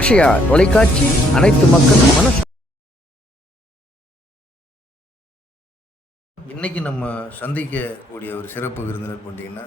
அக்ஷயா தொலைக்காட்சி அனைத்து மக்கள் மனசு இன்னைக்கு நம்ம சந்திக்கக்கூடிய ஒரு சிறப்பு விருந்தினர் பார்த்தீங்கன்னா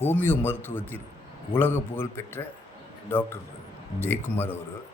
ஹோமியோ மருத்துவத்தில் உலக புகழ் பெற்ற டாக்டர் ஜெயக்குமார் அவர்கள்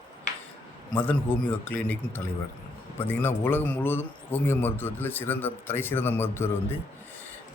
மதன் ஹோமியோ கிளினிக்கின் தலைவர். பார்த்திங்கன்னா உலகம் முழுவதும் ஹோமியோ மருத்துவத்தில் சிறந்த தலை சிறந்த மருத்துவர் வந்து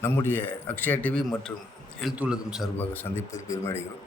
நம்முடைய அக்ஷயா டிவி மற்றும் ஹெல்த் உலகம் சார்பாக சந்திப்பது பெருமடைகிறோம்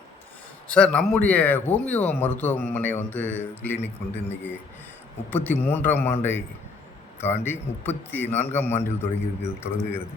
சார் நம்முடைய ஹோமியோ மருத்துவமனை வந்து கிளினிக் வந்து இன்றைக்கி முப்பத்தி மூன்றாம் ஆண்டை தாண்டி முப்பத்தி நான்காம் ஆண்டில் தொடங்கி தொடங்குகிறது.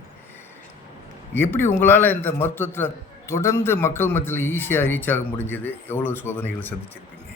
எப்படி உங்களால் இந்த மருத்துவத்தில் தொடர்ந்து மக்கள் மத்தியில் ஈஸியாக ரீச் ஆக முடிஞ்சது? எவ்வளோ சோதனைகளை சந்திச்சிருப்பீங்க?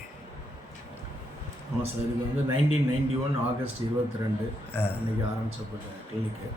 ஆமாம் சார் இது வந்து நைன்டீன் நைன்டி ஒன் ஆகஸ்ட் இருபத்தி ரெண்டு அன்றைக்கி ஆரம்பிச்சப்பட்ட கிளினிக்கு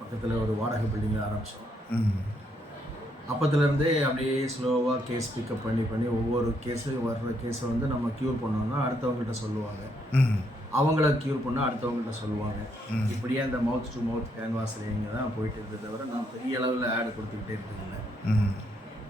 பக்கத்தில் ஒரு வாடகை பில்டிங்கில் ஆரம்பித்தோம் ம். அப்பத்துலேருந்தே அப்படியே ஸ்லோவாக கேஸ் பிக்கப் பண்ணி பண்ணி ஒவ்வொரு கேஸு வர்ற கேஸை வந்து நம்ம க்யூர் பண்ணோம்னா அடுத்தவங்ககிட்ட சொல்லுவாங்க. அவங்கள க்யூர் பண்ணால் அடுத்தவங்ககிட்ட சொல்லுவாங்க. இப்படியே அந்த மவுத் டு மவுத் கேன்வாஸ்லேங்க தான் போயிட்டு இருந்தது தவிர நான் பெரிய அளவில் ஆடு கொடுத்துக்கிட்டே இருந்ததில்லை ம்.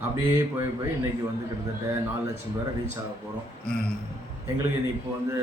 அப்படியே போய் போய் இன்றைக்கி வந்து கிட்டத்தட்ட நாலு லட்சம் பேரை ரீச் ஆக போகிறோம் எங்களுக்கு இப்போ வந்து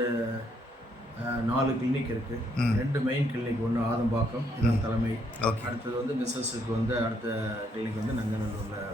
நாலு கிளினிக் இருக்கு. ரெண்டு மெயின் கிளினிக் ஒன்று ஆதம்பாக்கம் இதான் தலைமை. அடுத்தது வந்து மிஸ்ஸஸுக்கு வந்து அடுத்த கிளினிக் வந்து நங்கநல்லூரில்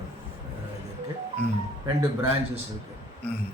இது இருக்கு. ம். ரெண்டு பிரான்ச்சஸ் இருக்கு. ம்.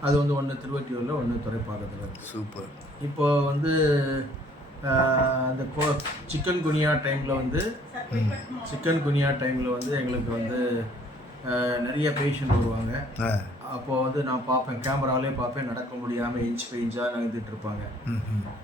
அது வந்து ஒன்று திருவற்றியூரில் ஒன்று துறைப்பாக்கத்தில் இருக்கு. சூப்பர். இப்போ வந்து அந்த கோ சிக்கன் குனியா டைமில் வந்து சிக்கன் குனியா டைமில் வந்து எங்களுக்கு வந்து நிறைய பேஷண்ட் வருவாங்க. ஆ. அப்போது வந்து நான் பார்ப்பேன் கேமராலே பார்ப்பேன் நடக்க முடியாமல் இன்ச் பை இன்ச்சாக நகர்ந்துட்டு இருப்பாங்க.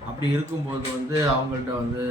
அப்படி இருக்கும்போது வந்து அவங்கள்ட்ட வந்து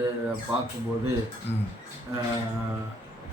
பார்க்கும்போது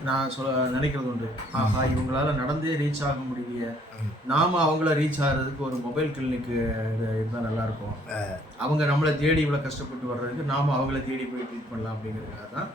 நான் சொல்ல நினைக்கிறது உண்டு. ஆஹா இவங்களால நடந்தே ரீச் ஆக முடியலையே. நாம அவங்கள ரீச் ஆகிறதுக்கு ஒரு மொபைல் கிளினிக்கு இருந்தால் நல்லா இருக்கும். அவங்க நம்மளை தேடி இவ்வளோ கஷ்டப்பட்டு வர்றதுக்கு நாம அவங்கள தேடி போய் ட்ரீட் பண்ணலாம் அப்படிங்கிறதுக்காக தான்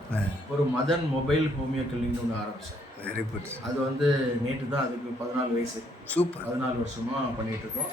ஒரு மதன் மொபைல் ஹோமியோ கிளினிக்னு ஒன்று ஆரம்பித்தேன் வெரி குட் அது வந்து நேற்று தான் அதுக்கு பதினாலு வயசு. சூப்பர் பதினாலு வருஷமா பண்ணிட்டு இருக்கோம்.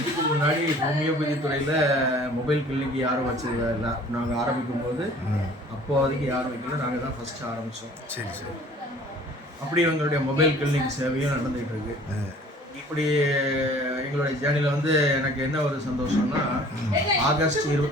இதுக்கு முன்னாடி ஹோமியோபதி துறையில மொபைல் கிளினிக் யாரும் வச்சது இல்லை நாங்கள் ஆரம்பிக்கும் போது அப்போதைக்கு யாரும் வைக்கல. நாங்கள் தான் ஃபர்ஸ்ட் ஆரம்பித்தோம் சரி சரி. அப்படி எங்களுடைய மொபைல் கிளினிக் சேவையும் நடந்துகிட்டு இருக்கு. இப்படி எங்களுடைய ஜேர்னியில் வந்து எனக்கு என்ன ஒரு சந்தோஷம்னா ஆகஸ்ட் இரு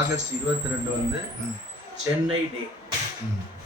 ஆகஸ்ட் இருபத்தி ரெண்டு வந்து சென்னை டே.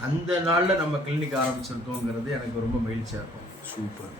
அந்த நாளில் நம்ம கிளினிக் ஆரம்பிச்சிருக்கோங்கிறது எனக்கு ரொம்ப மகிழ்ச்சியாக இருக்கும். சூப்பர்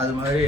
அது மாதிரி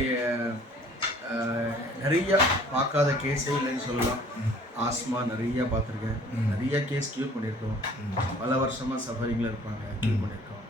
நிறைய பார்க்காத கேஸே இல்லைன்னு சொல்லலாம். ஆஸ்மா நிறைய பார்த்துருக்கேன். நிறைய கேஸ் க்யூர் பண்ணியிருக்கோம். பல வருஷமாக சஃபரிங்கில் இருப்பாங்க க்யூர் பண்ணியிருக்கோம்.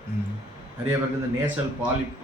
நிறைய பேருக்கு இந்த நேசல் பாலிப்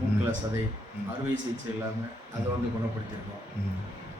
மூக்கில் சதை அறுவை சிகிச்சை இல்லாமல் அதை வந்து குணப்படுத்தியிருக்கோம்.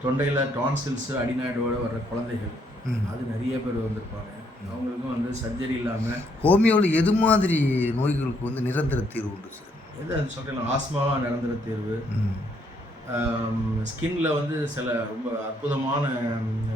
தொண்டையில் டான்சில்ஸ் அடிநாய்டோட வர்ற குழந்தைகள். அது நிறைய பேர் வந்திருப்பாங்க. அவங்களுக்கும் வந்து சர்ஜரி இல்லாமல் ஹோமியோவில் எது மாதிரி நோய்களுக்கு வந்து நிரந்தர தீர்வு உண்டு சார்? எது சொல்கிறேன் ஆஸ்மா நிரந்தர தீர்வு. ஸ்கின்ல வந்து சில ரொம்ப அற்புதமான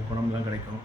குணம்லாம் கிடைக்கும்.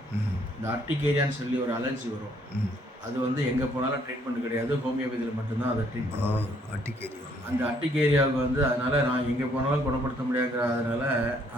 இந்த அர்டிகேரியான்னு சொல்லி ஒரு அலர்ஜி வரும். அது வந்து எங்கே போனாலும் ட்ரீட்மெண்ட் கிடையாது. ஹோமியோபதியில் மட்டும்தான் அதை ட்ரீட் பண்ணுவோம் அட்டிக்கேரி அந்த அர்டிகேரியாவுக்கு வந்து அதனால நான் எங்கே போனாலும் குணப்படுத்த முடியாதுங்கிறதுனால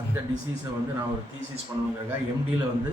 அந்த டிசீஸை வந்து நான் ஒரு தீசிஸ் பண்ணணுங்கிறக்காக எம்டியில் வந்து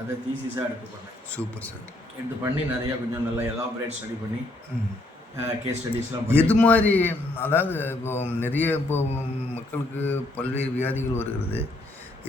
அதை தீசிஸாக எடுத்து பண்ணேன். Super sir. எடுத்து பண்ணி நிறைய கொஞ்சம் நல்லா எலாபரேட் ஸ்டடி பண்ணி கேஸ் ஸ்டடீஸ்லாம் எது மாதிரி அதாவது இப்போ நிறைய இப்போ மக்களுக்கு பல்வேறு வியாதிகள் வருகிறது.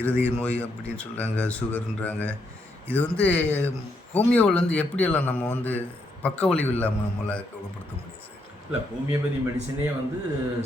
இருதய நோய் அப்படின்னு சொல்கிறாங்க சுகர்ன்றாங்க இது வந்து ஹோமியோவிலேருந்து எப்படியெல்லாம் நம்ம வந்து பக்க விளைவு இல்லாமல் நம்மளை குணப்படுத்த முடியும் சார்? இல்லை ஹோமியோபதி மெடிசனே வந்து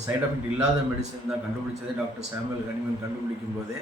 சைடு எஃபெக்ட் இல்லாத மெடிசன் தான் கண்டுபிடிச்சதே. டாக்டர் சாமுவல் கனிமன் கண்டுபிடிக்கும் போதே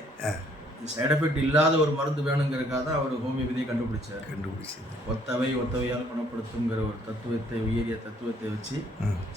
சைடு எஃபெக்ட் இல்லாத ஒரு மருந்து வேணுங்கிறதுக்காக தான் அவர் ஹோமியோபதியை கண்டுபிடிச்சார். கண்டுபிடிச்சது ஒத்தவை ஒத்தவையால் குணப்படுத்துங்கிற ஒரு தத்துவத்தை உயரிய தத்துவத்தை வச்சு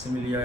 சிமிலியா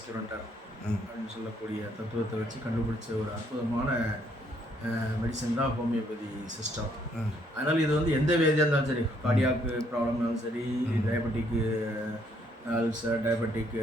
கியூரண்டர் ம். அப்படின்னு சொல்லக்கூடிய தத்துவத்தை வச்சு கண்டுபிடிச்ச ஒரு அற்புதமான மெடிசன் தான் ஹோமியோபதி சிஸ்டம் அதனால் இது வந்து எந்த வியாதியாக இருந்தாலும் சரி கார்டியாக்கு ப்ராப்ளம்னாலும் சரி டயபெட்டிக்கு அல்சர் டயபெட்டிக்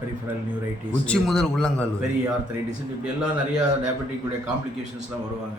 பெரிஃபரல் நியூரைட்டிஸ் உச்சி முதல் உள்ளங்கால் வரை. பெரிய ஆர்த்தரைட்டிஸ் இப்படி எல்லாம் நிறைய டயபெட்டிக் உடைய காம்ப்ளிகேஷன்ஸ்லாம் வருவாங்க.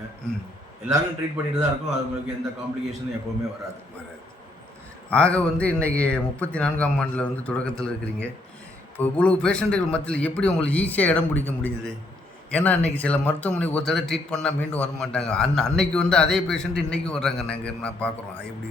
எல்லாரும் ட்ரீட் பண்ணிட்டு தான் இருக்கும் அவங்களுக்கு எந்த காம்ப்ளிகேஷனும் எப்போவுமே வராது. வராது. ஆக வந்து இன்றைக்கி முப்பத்தி நான்காம் ஆண்டில் வந்து தொடக்கத்தில் இருக்கிறீங்க. இப்போ இவ்வளவு பேஷண்ட்டுகள் மத்தியில் எப்படி உங்களுக்கு ஈஸியாக இடம் பிடிக்க முடியுது ஏன்னா அன்றைக்கி சில மருத்துவமனைக்கு ஒரு தடவை ட்ரீட் பண்ணால் மீண்டும் வர மாட்டாங்க அன் அன்னைக்கு வந்து அதே பேஷண்ட் இன்றைக்கும் வர்றாங்க நாங்கள் நான் பார்க்குறோம்? எப்படி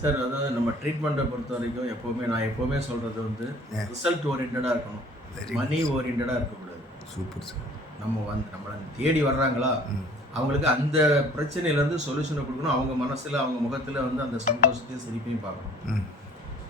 சார் அதாவது நம்ம ட்ரீட்மெண்ட்டை பொறுத்த வரைக்கும் எப்போவுமே நான் எப்போவுமே சொல்கிறது வந்து ரிசல்ட் ஓரியன்டாக இருக்கணும். மணி ஓரியன்டாக இருக்கக்கூடாது. சூப்பர் சார் நம்ம வந்து நம்மளை தேடி வர்றாங்களா? அவங்களுக்கு அந்த பிரச்சனையிலேருந்து சொல்யூஷனை கொடுக்கணும். அவங்க மனசில் அவங்க முகத்தில் வந்து அந்த சந்தோஷத்தையும் சிரிப்பையும் பார்க்கணும்.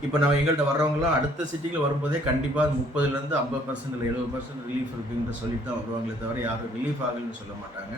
இப்போ நம்ம எங்கள்கிட்ட வர்றவங்களாம் அடுத்த சிட்டிங்கில் வரும்போதே கண்டிப்பாக முப்பதுலேருந்து ஐம்பது பர்சன்ட் இல்லை எழுபது பர்சன்ட் ரிலீஃப் இருக்குன்ற சொல்லிட்டு தான் வருவாங்களே தவிர யாரும் ரிலீஃப் ஆகலைன்னு சொல்ல மாட்டாங்க.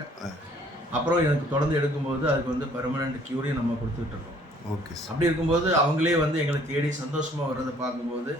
அப்புறம் எனக்கு தொடர்ந்து எடுக்கும்போது அதுக்கு வந்து பெர்மனண்ட் க்யூரையும் நம்ம கொடுத்துட்டு இருக்கோம். ஓகே அப்படி இருக்கும்போது அவங்களே வந்து எங்களை தேடி சந்தோஷமாக வர்றதை பார்க்கும்போது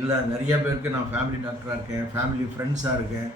எல்லாம் நிறைய பேருக்கு நான் ஃபேமிலி டாக்டராக இருக்கேன் ஃபேமிலி ஃப்ரெண்ட்ஸாக இருக்கேன்.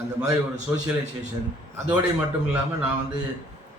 அந்த மாதிரி ஒரு சோஷியலைசேஷன் அதோடய மட்டும் இல்லாமல் நான் வந்து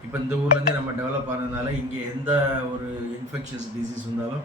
இப்போ இந்த ஊர்லேருந்தே நம்ம டெவலப் ஆனதுனால இங்கே எந்த ஒரு இன்ஃபெக்ஷஸ் டிசீஸ் வந்தாலும்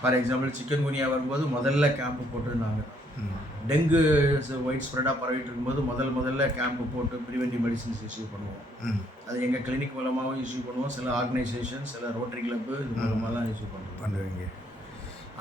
ஃபார் எக்ஸாம்பிள் சிக்கன் குனியா வரும்போது முதல்ல கேம்ப் போட்டிருந்தாங்க. டெங்கு ஒயிட் ஸ்ப்ரெடாக பரவிட்டு இருக்கும்போது முதல் முதல்ல கேம்ப் போட்டு ப்ரிவென்டிவ் மெடிசின்ஸ் இஷ்யூ பண்ணுவோம். அது எங்கள் கிளினிக் மூலமாகவும் இஷ்யூ பண்ணுவோம். சில ஆர்கனைசேஷன் சில ரோட்டரி கிளப்பு இது மூலமாலாம் இஷ்யூ பண்ணுறோம் பண்ணுவீங்க.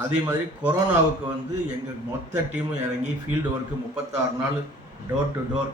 அதே மாதிரி கொரோனாவுக்கு வந்து எங்கள் மொத்த டீமும் இறங்கி ஃபீல்டு ஒர்க்கு முப்பத்தாறு நாள் டோர் டு டோர்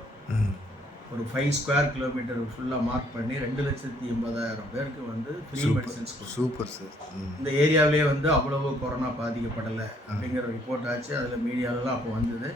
ஒரு ஃபைவ் ஸ்கொயர் கிலோமீட்டர் ஃபுல்லாக மார்க் பண்ணி ரெண்டு லட்சத்தி எண்பதாயிரம் பேருக்கு வந்து ஃப்ரீ மெடிசன்ஸ் சூப்பர் சார் இந்த ஏரியாவிலே வந்து அவ்வளவு கொரோனா பாதிக்கப்படலை அப்படிங்கிற ரிப்போர்ட் ஆச்சு. அதில் மீடியாலலாம் அப்போ வந்தது.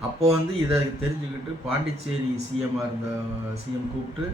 அப்போ வந்து இதை தெரிஞ்சுக்கிட்டு பாண்டிச்சேரி சிஎம்மாக இருந்த சிஎம் கூப்பிட்டு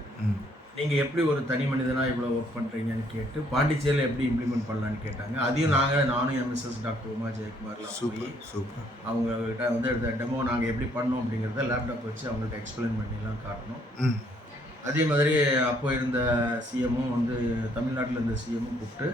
நீங்கள் எப்படி ஒரு தனி மனிதனாக இவ்வளோ ஒர்க் பண்ணுறீங்கன்னு கேட்டு பாண்டிச்சேரியில் எப்படி இம்ப்ளிமெண்ட் பண்ணலான்னு கேட்டாங்க. அதையும் நாங்கள் நானும் எம்எஸ்எஸ் டாக்டர் உமா ஜெயக்குமார்லாம் போய் சூப்பர் அவங்ககிட்ட வந்து இந்த டெமோ நாங்கள் எப்படி பண்ணோம் அப்படிங்கிறத லேப்டாப் வச்சு அவங்கள்ட்ட எக்ஸ்பிளைன் பண்ணிலாம் காட்டணும். அதே மாதிரி அப்போ இருந்த சிஎம்மும் வந்து தமிழ்நாட்டில் இருந்த சிஎம்மும் கூப்பிட்டு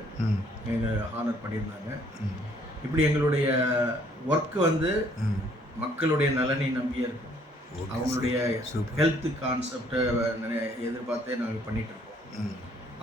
எங்கள் ஹானர் பண்ணியிருந்தாங்க. இப்படி எங்களுடைய ஒர்க் வந்து மக்களுடைய நலனை நம்பியே இருக்கும். அவங்களுடைய ஹெல்த் கான்செப்டை எதிர்பார்த்தே நாங்கள் பண்ணிட்டு இருக்கோம்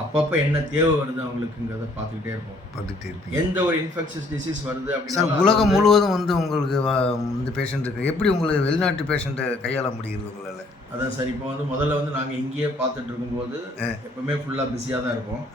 அப்பப்போ என்ன தேவை வருது அவங்களுக்குங்கிறத பார்த்துக்கிட்டே இருப்போம். பார்த்துக்கிட்டே இருப்பீங்க. எந்த ஒரு இன்ஃபெக்ஷஸ் டிசீஸ் வருது அப்படின்னா உலகம் முழுவதும் வந்து உங்களுக்கு இந்த பேஷண்ட் இருக்கு. எப்படி உங்களுக்கு வெளிநாட்டு பேஷண்ட்டை கையாள முடியுது உங்களால்? அதான் சார் இப்போ வந்து முதல்ல வந்து நாங்கள் இங்கேயே பார்த்துட்டு இருக்கும்போது எப்பவுமே ஃபுல்லாக பிஸியாக தான் இருப்போம்.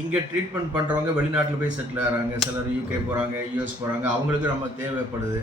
இங்கே ட்ரீட்மெண்ட் பண்ணுறவங்க வெளிநாட்டில் போய் செட்டில் ஆகிறாங்க. சிலர் யூகே போகிறாங்க யூஎஸ் போகிறாங்க அவங்களுக்கு நம்ம தேவைப்படுது.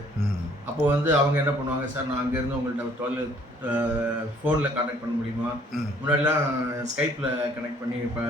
அப்போ வந்து அவங்க என்ன பண்ணுவாங்க சார் நான் அங்கேருந்து உங்கள்கிட்ட டுவெல் ஃபோனில் கான்டாக்ட் பண்ண முடியுமா? முன்னாடிலாம் ஸ்கைப்பில் கனெக்ட் பண்ணி இப்போ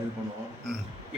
இது பண்ணுவோம்.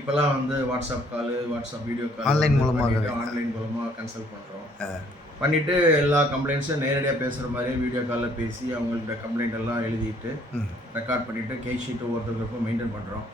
இப்போல்லாம் வந்து WhatsApp call WhatsApp video call Online மூலமாக ஆன்லைன் மூலமாக கன்சல்ட் பண்ணுறோம் பண்ணிவிட்டு எல்லா கம்ப்ளைண்ட்ஸும் நேரடியாக பேசுகிற மாதிரியே வீடியோ காலில் பேசி அவங்கள்ட்ட கம்ப்ளைண்ட் எல்லாம் எழுதிட்டு ரெக்கார்ட் பண்ணிவிட்டு கே ஷீட்டு ஒருத்தருக்கும் மெயின்டைன் பண்ணுறோம்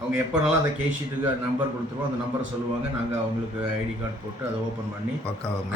அவங்க எப்போனாலும் அந்த கே ஷீட்டுக்கு நம்பர் கொடுத்துருவோம். அந்த நம்பரை சொல்லுவாங்க. நாங்கள் அவங்களுக்கு ஐடி கார்டு போட்டு அதை ஓப்பன் பண்ணி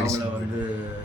அவங்கள வந்து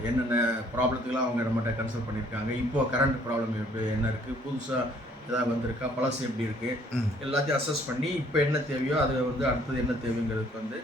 என்னென்ன ப்ராப்ளத்துக்கெல்லாம் அவங்க நம்மகிட்ட கன்சல்ட் பண்ணியிருக்காங்க. இப்போ கரண்ட் ப்ராப்ளம் என்ன இருக்குது புதுசாக ஏதாவது வந்திருக்கா? பழசு எப்படி இருக்குது எல்லாத்தையும் அசஸ் பண்ணி இப்போ என்ன தேவையோ அதை வந்து அடுத்தது என்ன தேவைங்கிறதுக்கு வந்து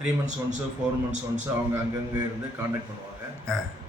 three months once four months once அவங்க அங்கங்கே இருந்து காண்டாக்ட் பண்ணுவாங்க.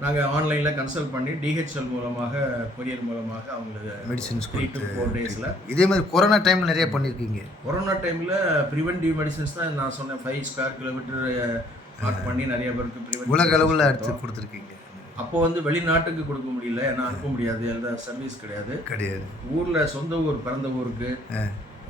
நாங்கள் ஆன்லைனில் கன்சல்ட் பண்ணி டிஹெச்எல் மூலமாக கொரியர் மூலமாக அவங்களுக்கு மெடிசின்ஸ் த்ரீ டு ஃபோர் டேஸில் இதே. மாதிரி கொரோனா டைமில் நிறைய பண்ணியிருக்கீங்க. கொரோனா டைமில் ப்ரிவென்டிவ் மெடிசன்ஸ் தான் நான் சொன்னேன். ஃபைவ் ஸ்கொயர் கிலோமீட்டர் மார்க் பண்ணி நிறைய பேருக்கு உலக அளவில் எடுத்து கொடுத்துருக்கீங்க. அப்போ வந்து வெளிநாட்டுக்கு கொடுக்க முடியல ஏன்னா அனுப்ப முடியாது எந்த சர்வீஸ் கிடையாது. கிடையாது. ஊரில் சொந்த ஊர் பிறந்த ஊருக்கு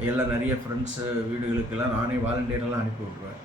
எல்லாம் நிறைய ஃப்ரெண்ட்ஸு வீடுகளுக்கெல்லாம் நானே வாலண்டியரெல்லாம் அனுப்பி விட்ருவேன்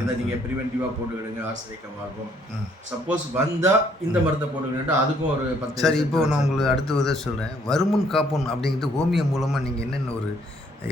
இதை நீங்கள் ப்ரிவென்டிவாக போட்டுக்கிடுங்க ஆசிரியக்கமாக இருக்கும் சப்போஸ் வந்தால் இந்த மருந்தை போட்டுக்கிட்டு அதுக்கும் ஒரு பத்து சரி இப்போ நான் உங்களுக்கு அடுத்த வித சொல்கிறேன் வருமுன் காப்போன் அப்படிங்கிறது ஹோமியோ மூலமாக நீங்கள் என்னென்ன ஒரு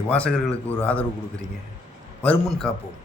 வாசகர்களுக்கு ஒரு ஆதரவு கொடுக்குறீங்க? வருமுன் காப்போம்.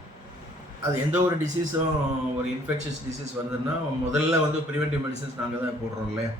அது எந்த ஒரு டிசீஸும் ஒரு இன்ஃபெக்ஷஸ் டிசீஸ் வந்ததுன்னா முதல்ல வந்து ப்ரிவென்டிவ் மெடிசன்ஸ் நாங்கள் தான் போடுறோம் இல்லையா?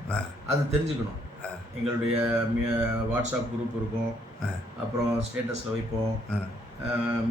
அது தெரிஞ்சுக்கணும். எங்களுடைய வாட்ஸ்அப் குரூப் இருக்கும். அப்புறம் ஸ்டேட்டஸில் வைப்போம்.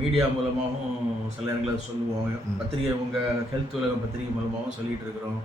மீடியா மூலமாகவும் சில நேரங்களில் சொல்லுவோம். பத்திரிகை உங்கள் ஹெல்த் உலகம் பத்திரிகை மூலமாகவும் சொல்லிகிட்டு இருக்கிறோம்.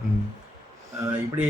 இப்படி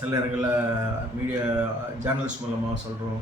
சில நேரங்களில் மீடியா சேனல்ஸ் மூலமாக சொல்கிறோம்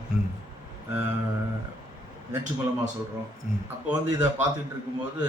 நெட் மூலமாக சொல்கிறோம். அப்போ வந்து இதை பார்த்துக்கிட்டு இருக்கும்போது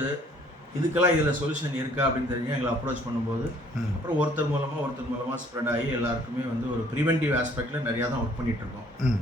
இதுக்கெல்லாம் இதில் சொல்யூஷன் இருக்கா அப்படின்னு தெரிஞ்சு எங்களை அப்ரோச் பண்ணும்போது. அப்புறம் ஒருத்தர் மூலமாக ஒருத்தர் மூலமாக ஸ்ப்ரெட் ஆகி எல்லாருக்குமே வந்து ஒரு ப்ரிவென்டிவ் ஆஸ்பெக்டில் நிறையா தான் ஒர்க் பண்ணிட்டு இருக்கோம். ம்.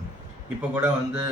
இப்போ கூட வந்து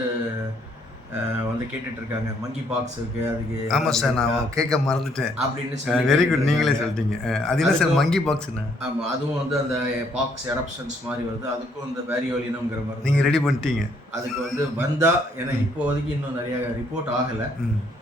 வந்து கேட்டுட்டு இருக்காங்க மங்கி பாக்ஸ் இருக்கு அதுக்கு ஆமாம் சார் நான் கேட்க மறந்துட்டேன். அப்படின்னு வெரி குட் நீங்களே. சொல்லிட்டீங்க. அது இல்லை சார் மங்கி பாக்ஸ்ண்ணா ஆமாம் அதுவும் வந்து அந்த பாக்ஸ் எரப்ஷன்ஸ் மாதிரி வருது. அதுக்கும் இந்த வேரியோலினம்ங்கிற மாதிரி நீங்கள் ரெடி பண்ணிட்டீங்க. அதுக்கு வந்து வந்தா ஏன்னா இப்போதைக்கு இன்னும் நிறைய ரிப்போர்ட் ஆகல.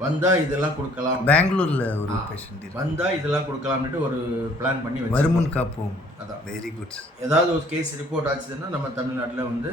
வந்தா இதெல்லாம் கொடுக்கலாம். பெங்களூரில் ஒரு பேஷண்ட் வந்தா இதெல்லாம் கொடுக்கலாம்னுட்டு ஒரு பிளான் பண்ணி வருமுன் காப்போம். அதான். வெரி குட் ஏதாவது ஒரு கேஸ் ரிப்போர்ட் ஆச்சுதுன்னா நம்ம தமிழ்நாட்டில் வந்து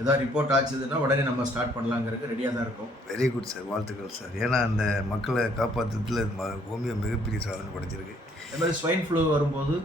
ஏதாவது ரிப்போர்ட் ஆச்சுதுன்னா உடனே நம்ம ஸ்டார்ட் பண்ணலாங்கிறதுக்கு ரெடியாக தான் இருக்கும். வெரி குட் சார் வாழ்த்துக்கள் சார் ஏன்னா அந்த மக்களை காப்பாற்றுறதுல ஹோமியோ மிகப்பெரிய சாதனை படைச்சிருக்கு. அதே மாதிரி ஸ்வைன் ஃப்ளூ வரும்போது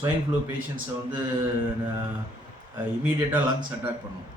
ஸ்வைன் ஃப்ளூ பேஷண்ட்ஸை வந்து இமீடியட்டாக லங்ஸ் அட்டாக் பண்ணும்.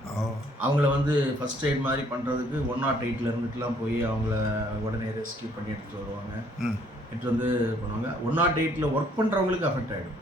அவங்கள வந்து ஃபர்ஸ்ட் எய்ட் மாதிரி பண்ணுறதுக்கு ஒன் நாட் எயிட்டில் இருந்துட்டுலாம் போய் அவங்கள உடனே ரெஸ்கியூ பண்ணி எடுத்துகிட்டு வருவாங்க. ம். எடுத்து வந்து பண்ணுவாங்க. ஒன் நாட் எயிட்டில் ஒர்க் பண்ணுறவங்களுக்கு அஃபெக்ட் ஆகிடும்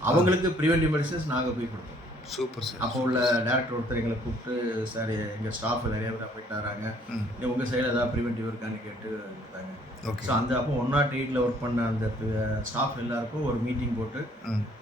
அவங்களுக்கு ப்ரிவென்டிவ் மெடிசன்ஸ் நாங்கள் போய் கொடுப்போம். Super sir. அப்போ உள்ள டேரக்டர் ஒருத்தர் எங்களை கூப்பிட்டு சார் எங்கள் ஸ்டாஃப் நிறைய பேர் அஃபெக்ட் ஆகிறாங்க. உங்கள் சைடில் ஏதாவது ப்ரிவென்டிவ் இருக்கான்னு கேட்டு கொடுத்தாங்க ஓகே. ஸோ அந்த அப்போ ஒன் நாட் எயிட்டில் ஒர்க் பண்ண அந்த ஸ்டாஃப் எல்லாருக்கும் ஒரு மீட்டிங் போட்டு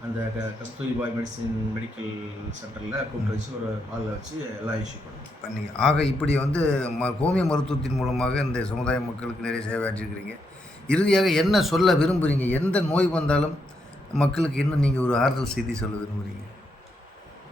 அந்த க- கஸ்தூரி பாய் மெடிசின் மெடிக்கல் சென்டரில் கூப்பிட்டு வச்சு ஒரு ஹாலில் வச்சு எல்லாம் இஷ்யூ பண்ணுவோம் பண்ணீங்க. ஆக இப்படி வந்து ம ஹோமிய மருத்துவத்தின் மூலமாக இந்த சமுதாய மக்களுக்கு நிறைய சேவையாற்றிருக்கிறீங்க இறுதியாக என்ன சொல்ல விரும்புகிறீங்க எந்த நோய் வந்தாலும் மக்களுக்கு என்ன நீங்கள் ஒரு ஆறுதல் செய்தி சொல்ல விரும்புகிறீங்க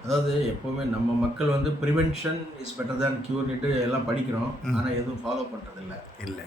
அதாவது எப்போவுமே நம்ம மக்கள் வந்து ப்ரிவென்ஷன் இஸ் பெட்டர் தேன் க்யூர்னிட்டு எல்லாம் படிக்கிறோம். ஆனால் எதுவும் ஃபாலோ பண்ணுறதில்ல இல்லை.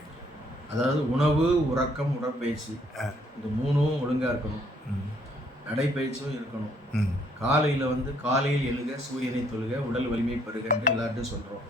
அதாவது உணவு உறக்கம் உடற்பயிற்சி. இந்த மூணும் ஒழுங்காக இருக்கணும். நடைப்பயிற்சியும் இருக்கணும். காலையில் வந்து காலையில் எழுக சூரியனை தொழுக உடல் வலிமை பெறுகன்னு எல்லார்ட்டும் சொல்கிறோம்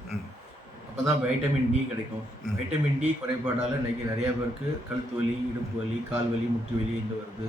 அப்போ தான் வைட்டமின் டி கிடைக்கும் வைட்டமின் டி குறைபாடால் இன்னைக்கு நிறைய பேருக்கு கழுத்து வலி இடுப்பு வலி கால் வலி முட்டி வலி இந்த வருது.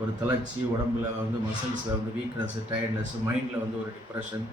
ஒரு தளர்ச்சி உடம்புல வந்து மசில்ஸில் வந்து வீக்னஸ் டயர்ட்னஸ் மைண்டில் வந்து ஒரு டிப்ரெஷன்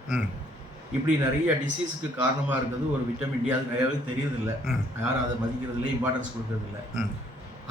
இப்படி நிறைய டிசீஸுக்கு காரணமாக இருக்கிறது ஒரு விட்டமின் டி அது நிறையாவே தெரியறதில்ல. யாரும் அதை மதிக்கிறதில்ல இம்பார்ட்டன்ஸ் கொடுக்கறதில்ல.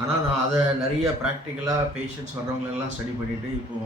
ஆனால் நான் அதை நிறைய ப்ராக்டிக்கலாக பேஷண்ட்ஸ் வர்றவங்களெல்லாம் ஸ்டடி பண்ணிவிட்டு இப்போ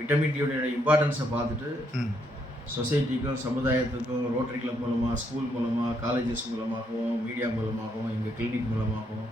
விட்டமின் டியோட இம்பார்ட்டன்ஸை பார்த்துட்டு சொசைட்டிக்கும் சமுதாயத்துக்கும் ரோட்டரி கிளப் மூலமாக ஸ்கூல் மூலமாக காலேஜஸ் மூலமாகவும் மீடியா மூலமாகவும் எங்கள் கிளினிக் மூலமாகவும்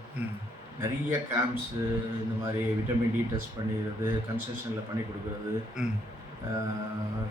நிறைய கேம்ப்ஸு இந்த மாதிரி விட்டமின் டி டெஸ்ட் பண்ணிடுறது கன்செஷனில் பண்ணி கொடுக்குறது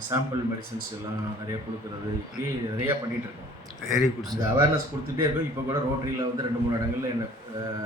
சாம்பிள் மெடிசன்ஸ் எல்லாம் நிறைய கொடுக்குறது இப்படி நிறைய பண்ணிட்டு இருக்கோம். வெரி குட் சார் அவேர்னஸ் கொடுத்துட்டே இருக்கோம். இப்போ கூட ரோட்டரியில் வந்து ரெண்டு மூணு இடங்கள்ல என்ன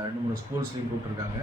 ரெண்டு மூணு ஸ்கூல்ஸ்லையும் கூப்பிட்ருக்காங்க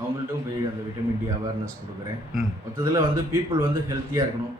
அவங்கள்ட்டும் போய் அந்த விட்டமின் டி அவேர்னஸ் கொடுக்குறேன். மொத்தத்தில் வந்து பீப்புள் வந்து ஹெல்த்தியாக இருக்கணும்.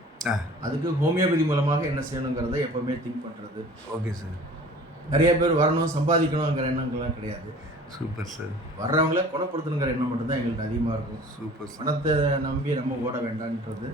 அதுக்கு ஹோமியோபதி மூலமாக என்ன செய்யணுங்கிறத எப்போவுமே திங்க் பண்ணுறது ஓகே சார் நிறைய பேர் வரணும் சம்பாதிக்கணுங்கிற எண்ணங்கள்லாம் கிடையாது. சூப்பர் சார் வர்றவங்கள குணப்படுத்தணுங்கிற எண்ணம் மட்டும்தான் எங்களுக்கு அதிகமாக இருக்கும். சூப்பர் பணத்தை நம்பி நம்ம ஓட வேண்டான்றது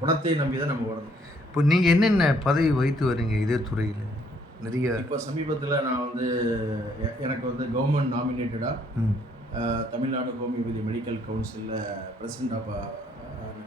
குணத்தை நம்பி தான் நம்ம ஓடணும். இப்போ நீங்கள் என்னென்ன பதவி வைத்து வரீங்க இதே துறையில்? நிறைய இப்போ சமீபத்தில் நான் வந்து எனக்கு வந்து கவர்மெண்ட் நாமினேட்டடாக தமிழ்நாடு ஹோமியோபதி மெடிக்கல் கவுன்சிலில் பிரசிடென்ட் ஆஃப்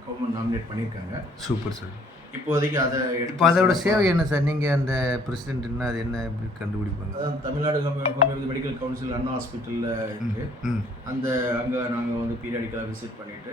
கவர்மெண்ட் நாமினேட் பண்ணியிருக்காங்க சூப்பர் சார். இப்போதைக்கு அதை இப்போ அதோட சேவை என்ன சார்? நீங்கள் அந்த பிரசிடென்ட்னா அது என்ன எப்படி கண்டுபிடிப்பாங்க? அதான் Tamil Nadu homeo- homeopathy medical council Anna ஹாஸ்பிட்டலில் இருக்குது ம் அந்த அங்கே நாங்கள் வந்து பீரியாடிக்கலாக விசிட் பண்ணிவிட்டு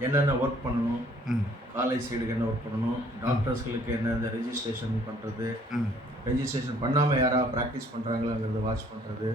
என்னென்ன ஒர்க் பண்ணணும்? காலேஜ் சைடுக்கு என்ன ஒர்க் பண்ணணும்? டாக்டர்ஸ்களுக்கு என்ன இந்த ரெஜிஸ்ட்ரேஷன் பண்ணுறது ரெஜிஸ்ட்ரேஷன் பண்ணாமல் யாராவது ப்ராக்டிஸ் பண்ணுறாங்களாங்கிறத வாட்ச் பண்ணுறது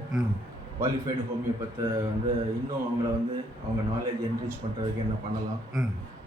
குவாலிஃபைடு ஹோமியோபத்தை வந்து இன்னும் அவங்கள வந்து அவங்க நாலேஜ் என்ரிச் பண்ணுறதுக்கு என்ன பண்ணலாம்?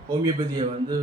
ஹோமியோபதியை வந்து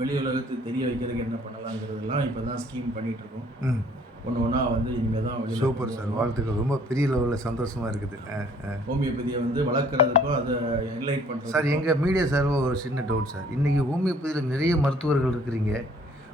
வெளி உலகத்துக்கு தெரிய வைக்கிறதுக்கு என்ன பண்ணலாங்கிறதெல்லாம் இப்போ தான் ஸ்கீம் பண்ணிகிட்டு இருக்கோம் ம். ஒன்று ஒன்றா வந்து இனிமேல் தான் சூப்பர் சார். வாழ்த்துக்கள். ரொம்ப பெரிய லெவலில் சந்தோஷமாக இருக்குது. ஹோமியோபதியை வந்து வளர்க்குறதுக்கும் அதை என்லைட் பண்ணுறது சார் எங்கள் மீடியா சார்பாக ஒரு சின்ன டவுட் சார். இன்றைக்கி ஹோமியோபதியில் நிறைய மருத்துவர்கள் இருக்கிறீங்க.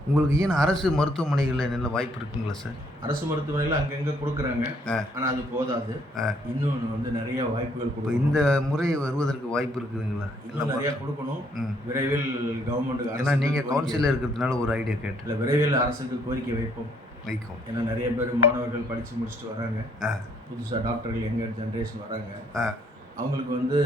உங்களுக்கு ஏன் அரசு மருத்துவமனைகளில் நல்ல வாய்ப்பு இருக்குங்களா சார் அரசு மருத்துவமனையில் அங்கங்கே கொடுக்குறாங்க. ஆனால் அது போதாது. இன்னும் வந்து நிறைய வாய்ப்புகள் இப்போ கொடுக்கணும். இந்த முறை வருவதற்கு வாய்ப்பு இருக்குதுங்களா? இன்னும் நிறைய கொடுக்கணும். விரைவில் கவர்மெண்ட்டுக்கு ஏன்னா நீங்கள் கவுன்சிலில் இருக்கிறதுனால ஒரு ஐடியா கேட்டேன். இல்லை விரைவில் அரசுக்கு கோரிக்கை வைப்போம். வைக்கும். ஏன்னா நிறைய பேர் மாணவர்கள் படித்து முடிச்சுட்டு வராங்க. புதுசாக டாக்டர்கள் யங்கர் ஜென்ரேஷன் வராங்க. அவங்களுக்கு வந்து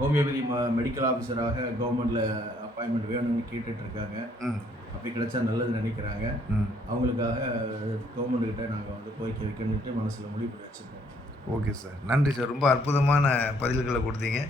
ஹோமியோபதி ம மெடிக்கல் ஆஃபீஸராக கவர்மெண்ட்டில் அப்பாயின்மெண்ட் வேணும்னு கேட்டுட்டு இருக்காங்க ம். அப்படி கிடைச்சா நல்லதுன்னு நினைக்கிறாங்க. அவங்களுக்காக கவர்மெண்ட்டுக்கிட்ட நாங்கள் வந்து கோரிக்கை வைக்கணுன்ட்டு மனசில் முடிவு பண்ணி வச்சுருக்கோம். Okay sir. நன்றி சார். ரொம்ப அற்புதமான பதில்களை கொடுத்தீங்க.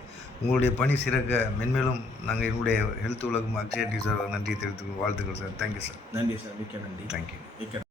உங்களுடைய பணி சிறக்க மென்மேலும் நாங்கள் எங்களுடைய ஹெல்த் உலகம் அக்ஷயா சார் நன்றி தெரிவித்துக்கொள்வோம் வாழ்த்துக்கள் சார். தேங்க்யூ சார் நன்றி சார். மிக்க நன்றி. தேங்க்யூ மிக்க